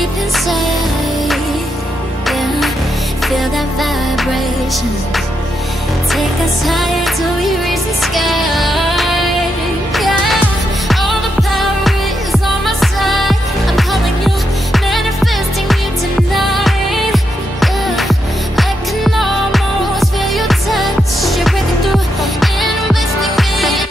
deep inside. Yeah, feel that vibration. Take us higher till we reach the sky.